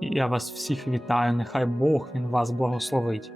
Я вас всіх вітаю, нехай Бог він вас благословить.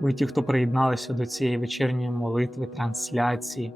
Ви ті, хто приєдналися до цієї вечірньої молитви, трансляції.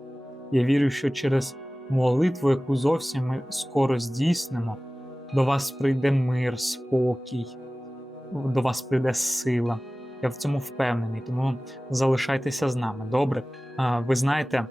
Я вірю, що через молитву, яку зовсім ми скоро здійснимо, до вас прийде мир, спокій, до вас прийде сила. Я в цьому впевнений, тому залишайтеся з нами. Добре? Ви знаєте,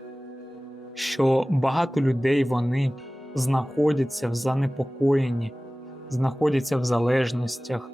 що багато людей вони знаходяться в занепокоєнні, знаходяться в залежностях,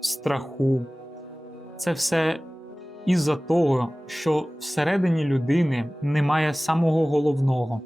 в страху. Це все із-за того, що всередині людини немає самого головного,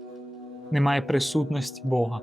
немає присутності Бога.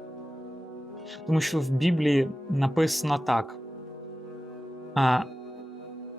Тому що в Біблії написано так. А,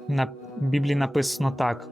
на Біблії написано так,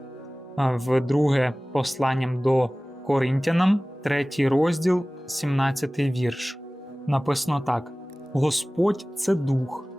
в друге посланням до Коринтянам, третій розділ, 17 вірш. Написано так: Господь це дух,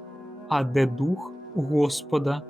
а де дух Господа,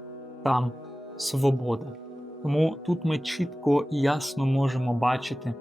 там свобода. Тому тут ми чітко і ясно можемо бачити,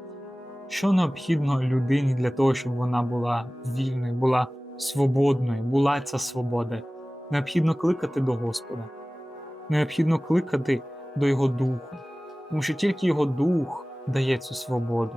що необхідно людині для того, щоб вона була вільною, була свободною, була ця свобода. Необхідно кликати до Господа, необхідно кликати до Його Духу, тому що тільки Його Дух дає цю свободу.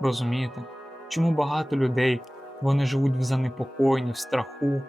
Розумієте? Чому багато людей вони живуть в занепокоєнні, в страху,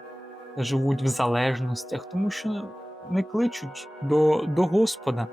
живуть в залежностях, тому що не кличуть до, до Господа,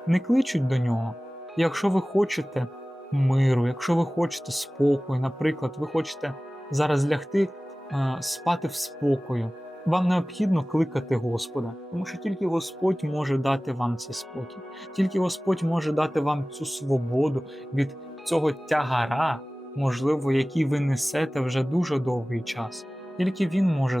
не кличуть до нього. Якщо ви хочете миру, якщо ви хочете спокою, наприклад, ви хочете зараз лягти е, спати в спокою, вам необхідно кликати Господа, тому що тільки Господь може дати вам цей спокій, тільки Господь може дати вам цю свободу від цього тягара, можливо, який ви несете вже дуже довгий час. Тільки Він може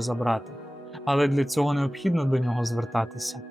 забрати. Але для цього необхідно до нього звертатися.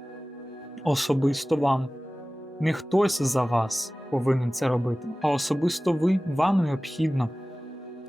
Особисто вам. Не хтось за вас повинен це робити, а особисто ви, вам необхідно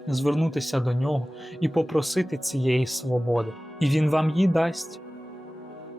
звернутися до нього і попросити цієї свободи. І він вам її дасть.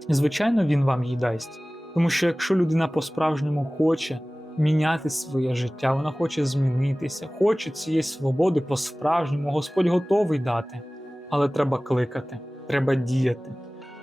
Звичайно, він вам її дасть. Тому що якщо людина по-справжньому хоче міняти своє життя, вона хоче змінитися, хоче цієї свободи по-справжньому, Господь готовий дати. Але треба кликати, треба діяти,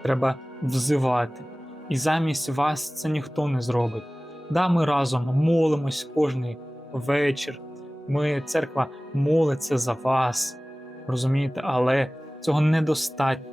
треба взивати. І замість вас це ніхто не зробить. Да, ми разом молимось кожний вечір. Ми, церква, молиться за вас, розумієте, але цього недостатньо.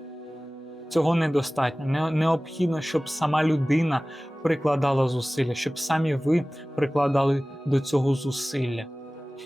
Цього недостатньо. Не- Необхідно, щоб сама людина прикладала зусилля, щоб самі ви прикладали до цього зусилля.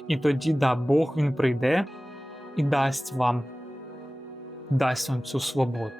І тоді, да, Бог він прийде і дасть вам, дасть вам цю свободу.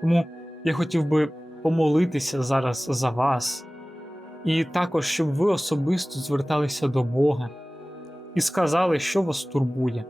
Тому я хотів би помолитися зараз за вас, і також, щоб ви особисто зверталися до Бога і сказали, що вас турбує,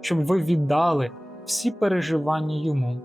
щоб ви віддали всі переживання йому.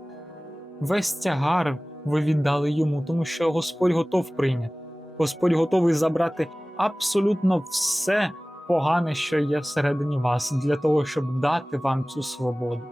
Весь тягар ви віддали йому, тому що Господь готов прийняти. Господь готовий забрати абсолютно все погане, що є всередині вас, для того, щоб дати вам цю свободу,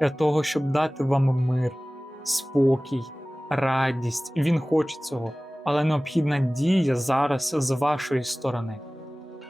для того, щоб дати вам мир, спокій, радість. Він хоче цього, але необхідна дія зараз з вашої сторони.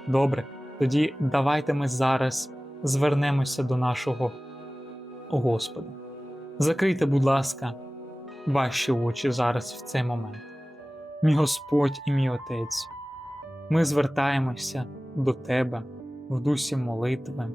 Добре, тоді давайте ми зараз звернемося до нашого Господа. Закрийте, будь ласка, ваші очі зараз в цей момент. Мій Господь і мій Отець, ми звертаємося до Тебе в дусі молитви,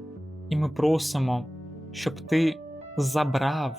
і ми просимо, щоб Ти забрав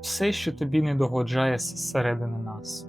все, що тобі не догоджає зсередини нас.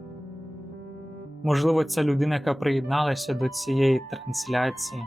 Можливо, ця людина, яка приєдналася до цієї трансляції,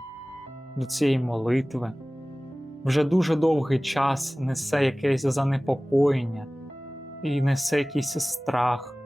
до цієї молитви, вже дуже довгий час несе якесь занепокоєння і несе якийсь страх,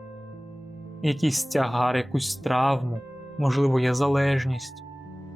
якийсь тягар, якусь травму, можливо, є залежність,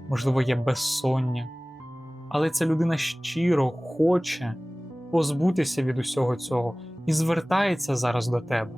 можливо, є безсоння. Але ця людина щиро хоче позбутися від усього цього і звертається зараз до тебе.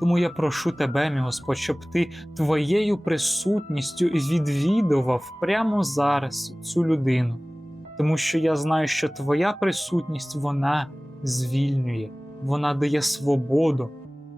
Тому я прошу тебе, мій Господь, щоб ти твоєю присутністю відвідував прямо зараз цю людину, тому що я знаю, що твоя присутність вона звільнює, вона дає свободу,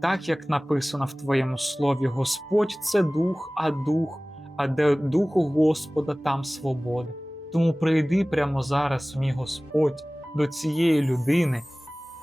так як написано в твоєму слові: Господь це дух, а дух, а де дух Господа, там свобода. Тому прийди прямо зараз, мій Господь, до цієї людини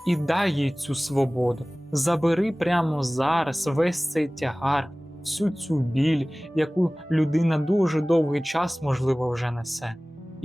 і дай їй цю свободу. Забери прямо зараз весь цей тягар, всю цю біль, яку людина дуже довгий час, можливо, вже несе.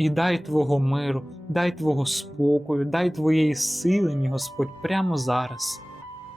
І дай Твого миру, дай Твого спокою, дай Твоєї сили, мій Господь, прямо зараз.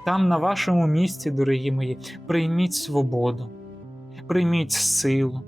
Там, на вашому місці, дорогі мої, прийміть свободу, прийміть силу,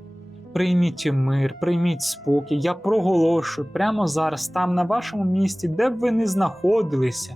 прийміть мир, прийміть спокій. Я проголошую прямо зараз, там, на вашому місці, де б ви не знаходилися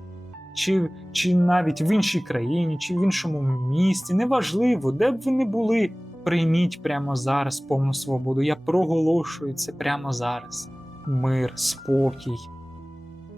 чи, чи навіть в іншій країні, чи в іншому місті, неважливо, де б ви не були, прийміть прямо зараз повну свободу. Я проголошую це прямо зараз. Мир, спокій,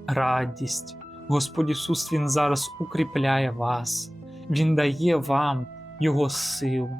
радість. Господь Ісус Він зараз укріпляє вас, Він дає вам Його силу,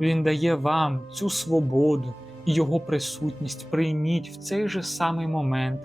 Він дає вам цю свободу і Його присутність. Прийміть в цей же самий момент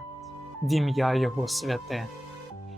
в ім'я Його святе.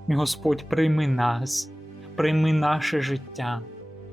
Господь, прийми нас, прийми наше життя.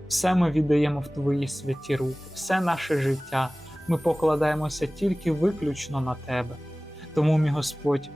Все ми віддаємо в Твої святі руки, все наше життя. Ми покладаємося тільки виключно на Тебе. Тому, мій Господь,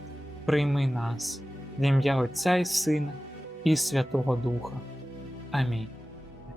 прийми нас в ім'я Отця і Сина і Святого Духа. Амінь.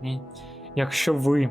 Амінь. Якщо ви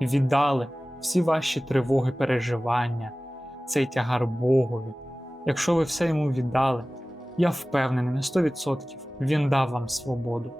віддали всі ваші тривоги, переживання, цей тягар Богові, якщо ви все йому віддали, я впевнений на 100%, він дав вам свободу,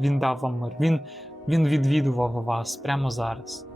він дав вам мир, він, він відвідував вас прямо зараз.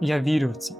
Я вірю в це.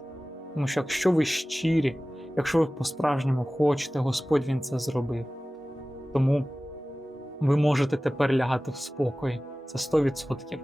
Тому що якщо ви щирі, якщо ви по-справжньому хочете, Господь Він це зробив. Тому ви можете тепер лягати в спокої. Це 100%.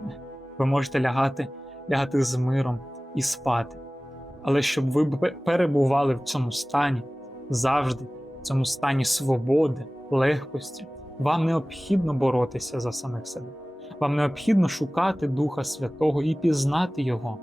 Ви можете лягати, лягати з миром і спати. Але щоб ви перебували в цьому стані завжди, в цьому стані свободи, легкості, вам необхідно боротися за самих себе. Вам необхідно шукати Духа Святого і пізнати Його.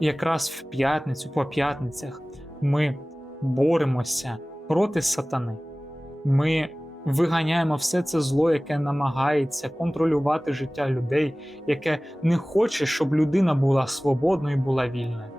І якраз в п'ятницю, по п'ятницях, ми боремося проти сатани. Ми виганяємо все це зло, яке намагається контролювати життя людей, яке не хоче, щоб людина була свободною і була вільною.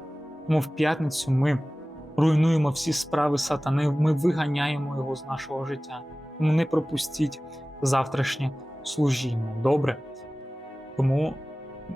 Тому в п'ятницю ми руйнуємо всі справи сатани, ми виганяємо його з нашого життя. Тому не пропустіть завтрашнє служіння. Добре? Тому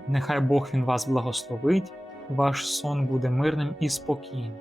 нехай Бог він вас благословить, ваш сон буде мирним і спокійним.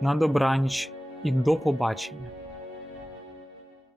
На добраніч і до побачення!